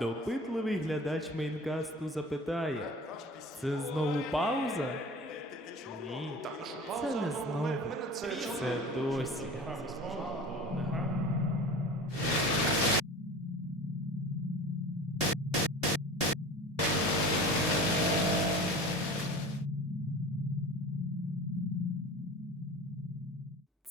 Допитливий глядач мейнкасту запитає: це знову пауза? Ні, це не знову. Це досі.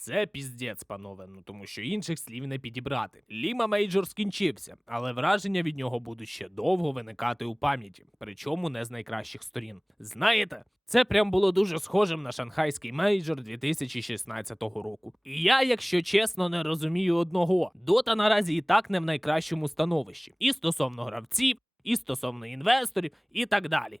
Це піздець, панове, ну тому що інших слів не підібрати. Ліма Мейджор скінчився, але враження від нього будуть ще довго виникати у пам'яті, причому не з найкращих сторін. Знаєте, це прям було дуже схожим на шанхайський мейджор 2016 року. І я, якщо чесно, не розумію одного: дота наразі і так не в найкращому становищі, і стосовно гравців, і стосовно інвесторів, і так далі.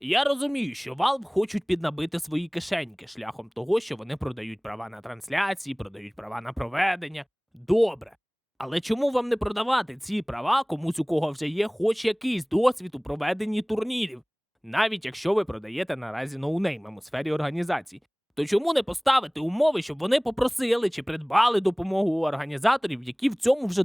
Я розумію, що Valve хочуть піднабити свої кишеньки шляхом того, що вони продають права на трансляції, продають права на проведення. Добре. Але чому вам не продавати ці права комусь, у кого вже є хоч якийсь досвід у проведенні турнірів? Навіть якщо ви продаєте наразі ноунеймам у сфері організацій, то чому не поставити умови, щоб вони попросили чи придбали допомогу у організаторів, які в цьому вже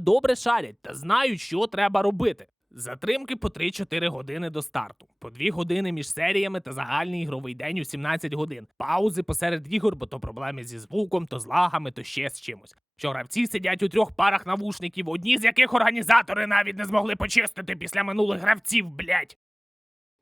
добре шарять та знають, що треба робити? Затримки по 3-4 години до старту, по 2 години між серіями та загальний ігровий день у 17 годин, паузи посеред ігор, бо то проблеми зі звуком, то з лагами, то ще з чимось. Що гравці сидять у трьох парах навушників, одні з яких організатори навіть не змогли почистити після минулих гравців, блять.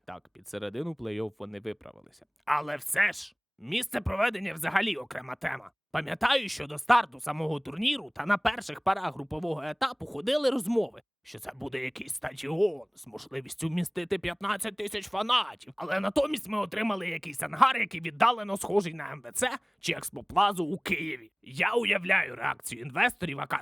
Так, під середину плей-офф вони виправилися. Але все ж, місце проведення взагалі окрема тема. Пам'ятаю, що до старту самого турніру та на перших парах групового етапу ходили розмови, що це буде якийсь стадіон з можливістю вмістити 15 тисяч фанатів. Але натомість ми отримали якийсь ангар, який віддалено схожий на МВЦ чи експоплазу у Києві. Я уявляю реакцію інвесторів, ака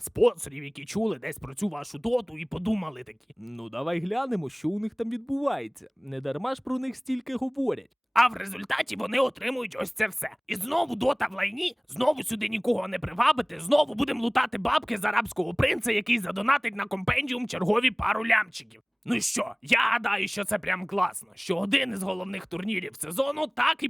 спонсорів, які чули десь про цю вашу доту і подумали такі: ну давай глянемо, що у них там відбувається. Не дарма ж про них стільки говорять. А в результаті вони отримують ось це все. І знову дота в лайні, знову сюди нікого не привабити, знову будемо лутати бабки з арабського принца, який задонатить на компендіум чергові пару лямчиків. Ну що, я гадаю, що це прям класно, що один із головних турнірів сезону так і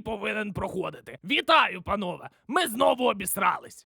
повинен проходити. Вітаю, панове! Ми знову обісрались.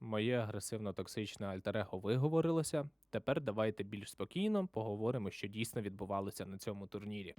Моє агресивно-токсичне альтерего виговорилося. Тепер давайте більш спокійно поговоримо, що дійсно відбувалося на цьому турнірі.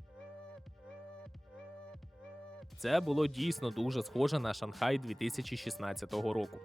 Це було дійсно дуже схоже на Шанхай 2016 року.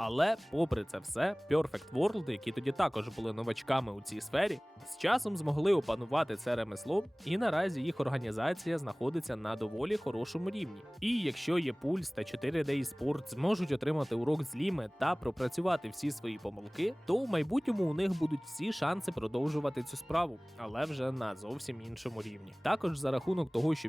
Але, попри це все, Perfect World, які тоді також були новачками у цій сфері, з часом змогли опанувати це ремесло, і наразі їх організація знаходиться на доволі хорошому рівні. І якщо є пульс та 4D Sport зможуть отримати урок з Ліми та пропрацювати всі свої помилки, то у майбутньому у них будуть всі шанси продовжувати цю справу, але вже на зовсім іншому рівні. Також за рахунок того, що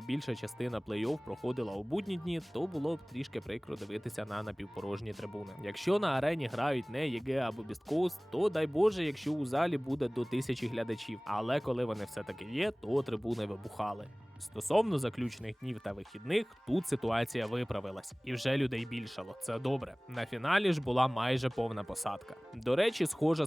більша частина плей-офф проходила у будні дні, то було б трішки прикро дивитися на напівпорожні трибуни. Якщо на арені грають не ЄГЕ або Бісткост, то дай Боже, якщо у залі буде до тисячі глядачів. Але коли вони все таки є, то трибуни вибухали. Стосовно заключних днів та вихідних, тут ситуація виправилась, і вже людей більшало. Це добре. На фіналі ж була майже повна посадка. До речі, схожа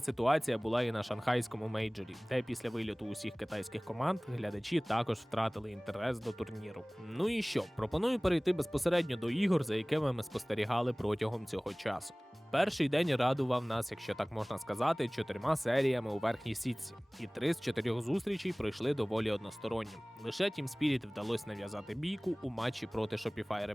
ситуація була і на шанхайському мейджорі, де після виліту усіх китайських команд глядачі також втратили інтерес до турніру. Ну і що? Пропоную перейти безпосередньо до ігор, за якими ми спостерігали протягом цього часу. Перший день радував нас, якщо так можна сказати, чотирма серіями у верхній сітці, і три з чотирьох зустрічей пройшли доволі одностороннім. Лише Team Spirit вдалося нав'язати бійку у матчі проти Shopify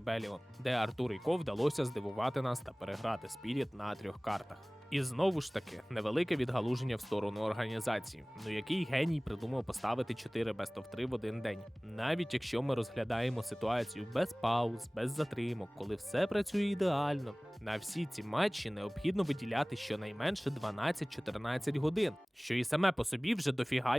Rebellion, де Артур і Ко вдалося здивувати нас та переграти Spirit на трьох картах. І знову ж таки, невелике відгалуження в сторону організації. Ну який геній придумав поставити 4 Best of 3 в один день? Навіть якщо ми розглядаємо ситуацію без пауз, без затримок, коли все працює ідеально. На всі ці матчі необхідно виділяти щонайменше 12-14 годин, що і саме по собі вже дофіга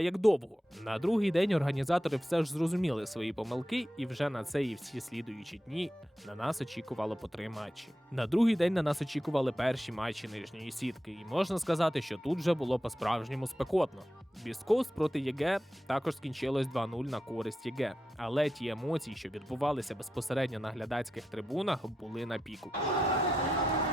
як довго. На другий день організатори все ж зрозуміли свої помилки, і вже на це і всі слідуючі дні на нас очікувало по три матчі. На другий день на нас очікували перші матчі нижньої сітки, і можна сказати, що тут вже було по-справжньому спекотно. Біскост проти ЄГЕ також скінчилось 2-0 на користь ЄГЕ, але ті емоції, що відбувалися безпосередньо на глядацьких трибунах, були на піку.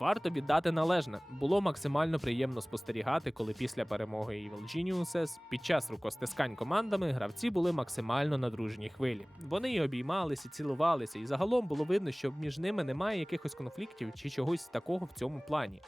Варто віддати належне, було максимально приємно спостерігати, коли після перемоги Evil Geniuses під час рукостискань командами гравці були максимально на дружній хвилі. Вони і обіймалися, і цілувалися, і загалом було видно, що між ними немає якихось конфліктів чи чогось такого в цьому плані.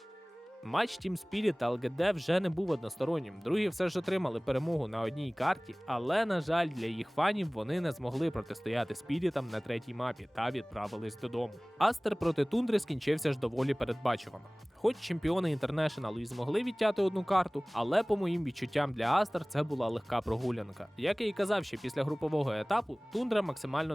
Матч Team Spirit та LGD вже не був одностороннім. Другі все ж отримали перемогу на одній карті, але на жаль, для їх фанів вони не змогли протистояти спірітам на третій мапі та відправились додому. Астер проти Тундри скінчився ж доволі передбачувано. Хоч чемпіони інтернешналу і змогли відтяти одну карту, але по моїм відчуттям для Астер це була легка прогулянка. Як я і казав, ще після групового етапу Тундра максимально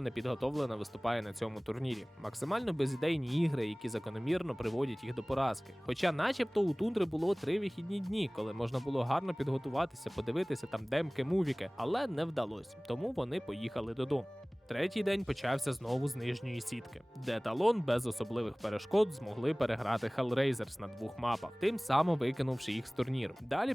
непідготовлена виступає на цьому турнірі. Максимально безідейні ігри, які закономірно приводять їх до поразки. Хоча, начебто, у Тундри було три вихідні дні, коли можна було гарно підготуватися, подивитися там демки, мувіки, але не вдалося, тому вони поїхали додому. Третій день почався знову з нижньої сітки, де талон без особливих перешкод змогли переграти Hellraisers на двох мапах, тим самим викинувши їх з турніру. Далі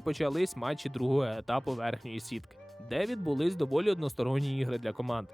почались матчі другого етапу верхньої сітки, де відбулись доволі односторонні ігри для команд.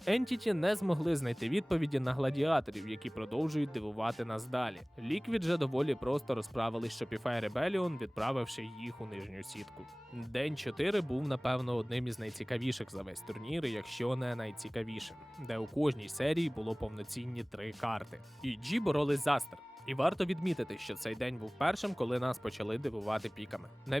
Entity не змогли знайти відповіді на гладіаторів, які продовжують дивувати нас далі. Liquid же доволі просто розправились з Shopify Rebellion, відправивши їх у нижню сітку. День 4 був, напевно, одним із найцікавіших за весь турнір, якщо не найцікавішим, де у кожній серії було повноцінні три карти. І G боролись з Астер. І варто відмітити, що цей день був першим, коли нас почали дивувати піками. На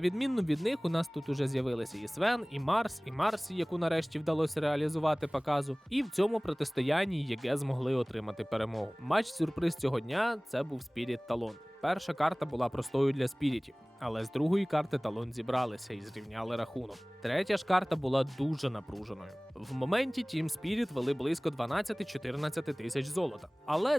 відмінну від них, у нас тут уже з'явилися і Свен, і Марс, і Марсі, яку нарешті вдалося реалізувати показу. І в цьому протистоянні ЄГЕ змогли отримати перемогу. Матч сюрприз цього дня це був Спіріт Талон. Перша карта була простою для спірітів, але з другої карти талон зібралися і зрівняли рахунок. Третя ж карта була дуже напруженою. В моменті Team Spirit вели близько 12-14 тисяч золота. Але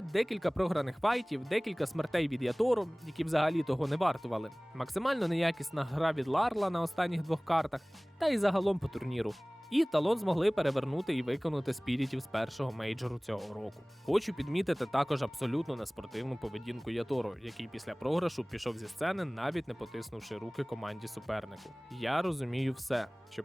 декілька програних файтів, декілька смертей від Ятору, які взагалі того не вартували. Максимально неякісна гра від Ларла на останніх двох картах, та й загалом по турніру. І талон змогли перевернути і виконати спірітів з першого мейджору цього року. Хочу підмітити також абсолютно неспортивну поведінку Ятору, який після програшу пішов зі сцени, навіть не потиснувши руки команді супернику. Я розумію все, що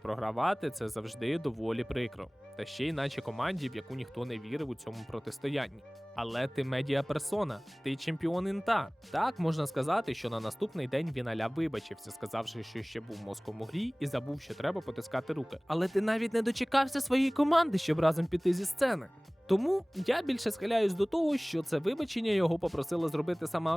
програвати це завжди доволі прикро, та ще й наче команді, в яку ніхто не вірив у цьому протистоянні. Але ти медіаперсона, ти чемпіон інта. Так можна сказати, що на наступний день він аля вибачився, сказавши, що ще був мозком у грі і забув, що треба потискати руки. Але ти навіть не дочекався своєї команди, щоб разом піти зі сцени. Тому я більше схиляюсь до того, що це вибачення його попросила зробити сама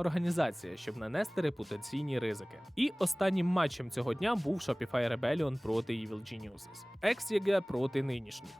організація, щоб нанести репутаційні ризики. І останнім матчем цього дня був Shopify Rebellion проти Evil Geniuses, ex проти нинішніх.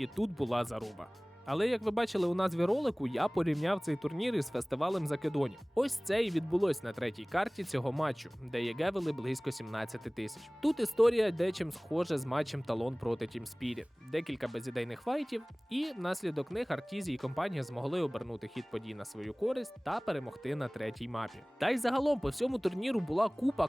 І тут була заруба. Але як ви бачили у назві ролику, я порівняв цей турнір із фестивалем Закидонів. Ось це і відбулось на третій карті цього матчу, де ЄГЕ вели близько 17 тисяч. Тут історія дечим схожа з матчем Талон проти Team Spirit. Декілька безідейних файтів, і внаслідок них Артізі і компанія змогли обернути хід подій на свою користь та перемогти на третій мапі. Та й загалом по всьому турніру була купа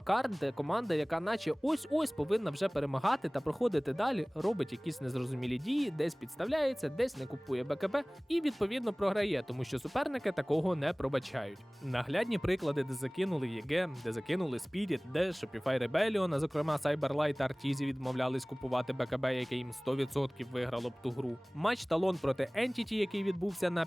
карт, де команда, яка наче ось-ось повинна вже перемагати та проходити далі, робить якісь незрозумілі дії, десь підставляється, десь не купує БКБ і відповідно програє, тому що суперники такого не пробачають. Наглядні приклади, де закинули ЄГЕ, де закинули Spirit, де Shopify Rebellion, а зокрема Cyberlight та Artizi відмовлялись купувати БКБ, яке їм 100% виграло б ту гру. Матч талон проти Entity, який відбувся на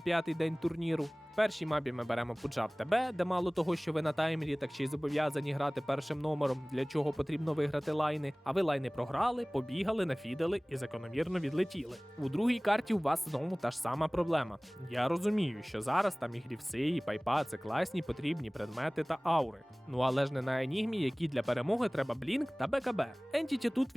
п'ятий день турніру. Першій мапі ми беремо Пуджав ТБ, де мало того, що ви на таймері, так ще й зобов'язані грати першим номером, для чого потрібно виграти лайни. А ви лайни програли, побігали, нафідали і закономірно відлетіли. У другій карті у вас знову та ж сама проблема. Я розумію, що зараз там і грівси, і пайпа це класні потрібні предмети та аури. Ну але ж не на енігмі, які для перемоги треба блінк та БКБ. Entity тут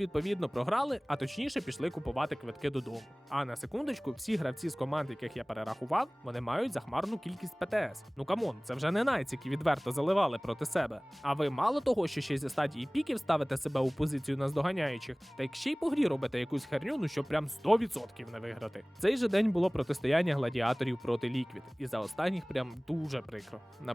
відповідно програли, а точніше пішли купувати квитки додому. А на секундочку, всі гравці з команд, яких я перерахував, вони мають захмарну кількість ПТС. Ну камон, це вже не найц, які відверто заливали проти себе. А ви мало того, що ще зі стадії піків ставите себе у позицію наздоганяючих, та й ще й по грі робите якусь херню, ну щоб прям 100% не виграти. Цей же день було протистояння гладіаторів проти Ліквід, і за останніх прям дуже прикро. На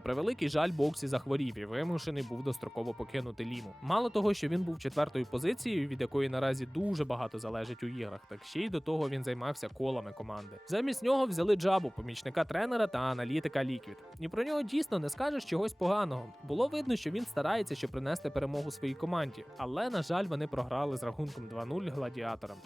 превеликий жаль, Боксі захворів і вимушений був достроково покинути Ліму. Мало того, що він був четвертою позицією, від якої наразі дуже багато залежить у іграх, так ще й до того він займався колами команди. Замість нього взяли джабу, помічника тренера та аналітика аналітика Liquid. І про нього дійсно не скажеш чогось поганого. Було видно, що він старається, щоб принести перемогу своїй команді, але на жаль, вони програли з рахунком 2-0 гладіаторам.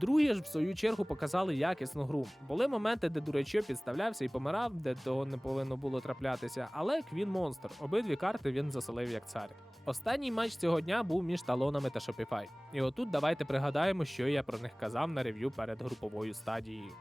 Другі ж в свою чергу показали якісну гру. Були моменти, де дурачо підставлявся і помирав, де того не повинно було траплятися. Але Квін монстр. Обидві карти він заселив як цар. Останній матч цього дня був між талонами та Shopify. І отут давайте пригадаємо, що я про них казав на рев'ю перед груповою стадією.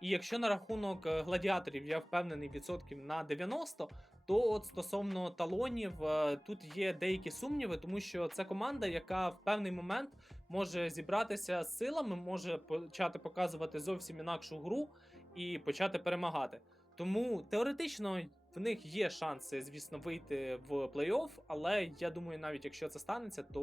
І якщо на рахунок е, гладіаторів я впевнений відсотків на 90, то от стосовно талонів е, тут є деякі сумніви, тому що це команда, яка в певний момент може зібратися з силами, може почати показувати зовсім інакшу гру і почати перемагати. Тому теоретично в них є шанси, звісно, вийти в плей-офф, але я думаю, навіть якщо це станеться, то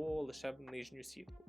лише в нижню сітку.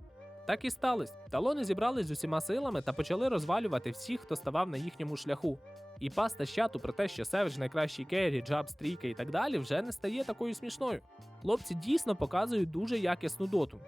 Так і сталося. Талони зібрались з усіма силами та почали розвалювати всіх, хто ставав на їхньому шляху. І паста щату про те, що Севич найкращий керрі, джаб, стрійка і так далі, вже не стає такою смішною. Хлопці дійсно показують дуже якісну доту.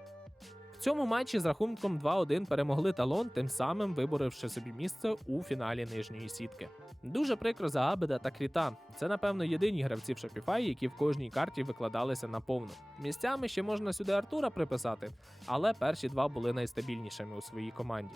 Цьому матчі з рахунком 2-1 перемогли талон, тим самим виборивши собі місце у фіналі нижньої сітки. Дуже прикро за Абеда та Кріта. Це, напевно, єдині гравці в Shopify, які в кожній карті викладалися наповну. Місцями ще можна сюди Артура приписати, але перші два були найстабільнішими у своїй команді.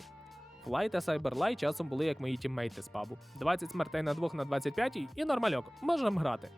Флай та Сайберлай часом були як мої тіммейти з пабу. 20 смертей на 2 на 25 і нормальок, можемо грати.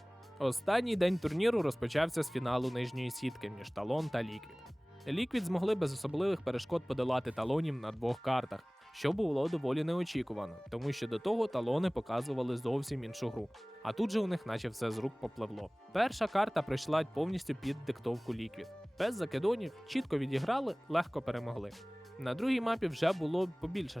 Останній день турніру розпочався з фіналу нижньої сітки між Талон та Ліквід. Ліквід змогли без особливих перешкод подолати талонів на двох картах, що було доволі неочікувано, тому що до того талони показували зовсім іншу гру. А тут же у них наче все з рук попливло. Перша карта пройшла повністю під диктовку Ліквід. Без закидонів, чітко відіграли, легко перемогли. На другій мапі вже було побільше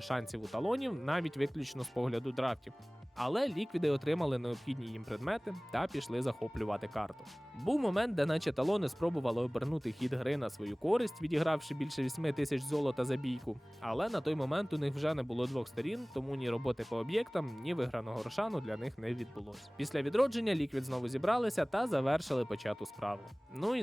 шансів у талонів, навіть виключно з погляду драфтів. Але ліквіди отримали необхідні їм предмети та пішли захоплювати карту. Був момент, де наче талони спробували обернути хід гри на свою користь, відігравши більше 8 тисяч золота за бійку. Але на той момент у них вже не було двох сторін, тому ні роботи по об'єктам, ні виграного рошану для них не відбулось. Після відродження ліквід знову зібралися та завершили почату справу. Ну і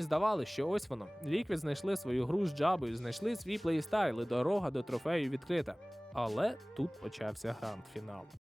здавалося, що ось воно. Ліквід знайшли свою гру з джабою, знайшли свій плейстайл і дорога до трофею відкрита. Але тут почався гранд-фінал.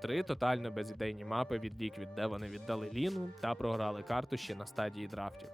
Три тотально безідейні мапи від Liquid, де вони віддали Ліну та програли карту ще на стадії драфтів.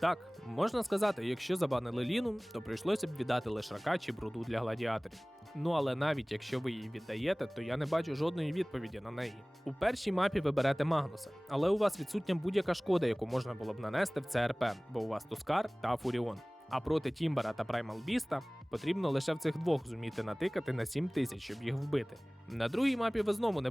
Так, можна сказати, якщо забанили Ліну, то прийшлося б віддати лишрака чи бруду для гладіаторів. Ну але навіть якщо ви її віддаєте, то я не бачу жодної відповіді на неї. У першій мапі ви берете Магнуса, але у вас відсутня будь-яка шкода, яку можна було б нанести в ЦРП, бо у вас Тускар та Фуріон. А проти Тімбера та Праймал Біста потрібно лише в цих двох зуміти натикати на 7 тисяч, щоб їх вбити. На другій мапі ви знову не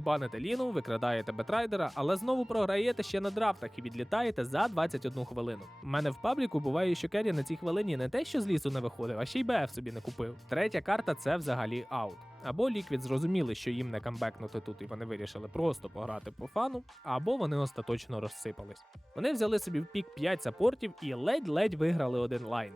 баните Ліну, викрадаєте Бетрайдера, але знову програєте ще на драфтах і відлітаєте за 21 хвилину. У мене в пабліку буває, що Керрі на цій хвилині не те, що з лісу не виходив, а ще й БФ собі не купив. Третя карта це взагалі аут. Або Ліквід зрозуміли, що їм не камбекнути тут, і вони вирішили просто пограти по фану, або вони остаточно розсипались. Вони взяли собі в пік 5 саппортів і ледь-ледь виграли один лайн.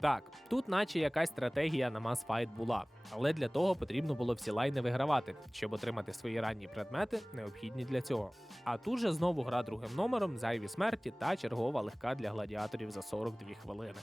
Так, тут наче якась стратегія на масфайт була, але для того потрібно було всі лайни вигравати, щоб отримати свої ранні предмети, необхідні для цього. А тут же знову гра другим номером, зайві смерті та чергова легка для гладіаторів за 42 хвилини.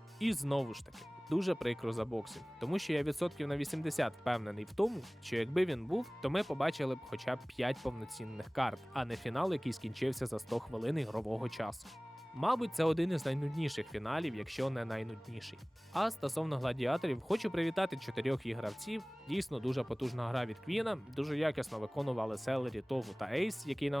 І знову ж таки, дуже прикро за боксів, тому що я відсотків на 80 впевнений в тому, що якби він був, то ми побачили б хоча б 5 повноцінних карт, а не фінал, який скінчився за 100 хвилин ігрового часу. Мабуть, це один із найнудніших фіналів, якщо не найнудніший. А стосовно гладіаторів, хочу привітати чотирьох їх гравців. Дійсно дуже потужна гра від Квіна. Дуже якісно виконували Селері, Тову та Ейс, який на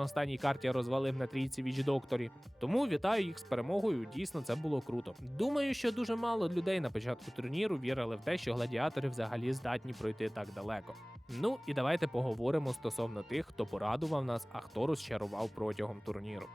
останній карті розвалив на трійці Віч Докторі. Тому вітаю їх з перемогою. Дійсно, це було круто. Думаю, що дуже мало людей на початку турніру вірили в те, що гладіатори взагалі здатні пройти так далеко. Ну і давайте поговоримо стосовно тих, хто порадував нас, а хто розчарував протягом турніру.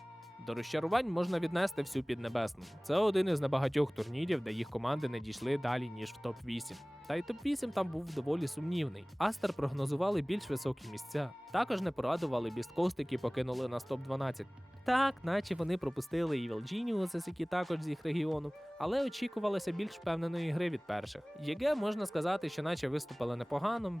До розчарувань можна віднести всю піднебесну. Це один із небагатьох турнірів, де їх команди не дійшли далі, ніж в топ-8. Та й топ-8 там був доволі сумнівний. Астер прогнозували більш високі місця. Також не порадували бісткост, які покинули нас топ-12. Так, наче вони пропустили Evil Geniuses, які також з їх регіону, але очікувалося більш впевненої гри від перших. ЄГЕ можна сказати, що наче виступили непогано,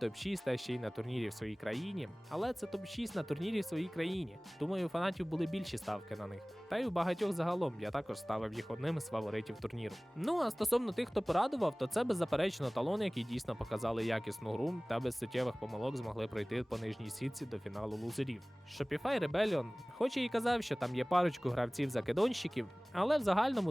топ-6 та ще й на турнірі в своїй країні, але це топ-6 на турнірі в своїй країні. Думаю, у фанатів були більші ставки на них. Та й у багатьох загалом я також ставив їх одним із фаворитів турніру. Ну а стосовно тих, хто порадував, то це беззаперечно талон талони, які дійсно показали якісну гру та без суттєвих помилок змогли пройти по нижній сітці до фіналу лузерів. Shopify Rebellion, хоч і казав, що там є парочку гравців закидонщиків, але в загальному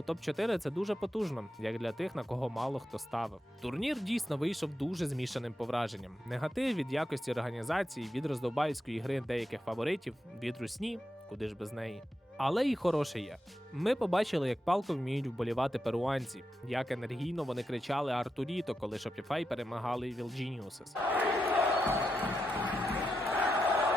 топ-4 це дуже потужно, як для тих, на кого мало хто ставив. Турнір дійсно вийшов дуже змішаним по враженням. Негатив від якості організації, від роздовбайської гри деяких фаворитів, від русні, куди ж без неї. Але і хороше є. Ми побачили, як палко вміють вболівати перуанці, як енергійно вони кричали Артуріто, коли Shopify перемагали Geniuses.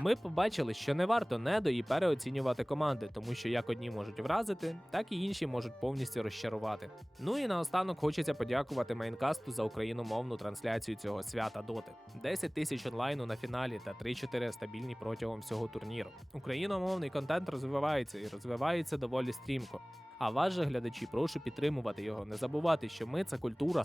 Ми побачили, що не варто недо і переоцінювати команди, тому що як одні можуть вразити, так і інші можуть повністю розчарувати. Ну і наостанок хочеться подякувати Майнкасту за україномовну трансляцію цього свята доти. 10 тисяч онлайну на фіналі та 3-4 стабільні протягом всього турніру. Україномовний контент розвивається і розвивається доволі стрімко. А вас же, глядачі, прошу підтримувати його. Не забувати, що ми це культура,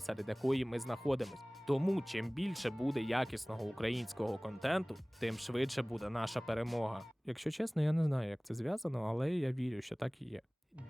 серед якої ми знаходимось. Тому чим більше буде якісного українського контенту, тим швидше буде наша перемога. Якщо чесно, я не знаю, як це зв'язано, але я вірю, що так і є.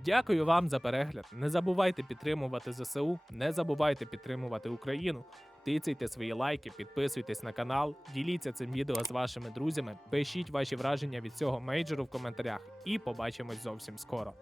Дякую вам за перегляд. Не забувайте підтримувати ЗСУ, не забувайте підтримувати Україну. Тицяйте свої лайки, підписуйтесь на канал, діліться цим відео з вашими друзями, пишіть ваші враження від цього мейджору в коментарях і побачимось зовсім скоро.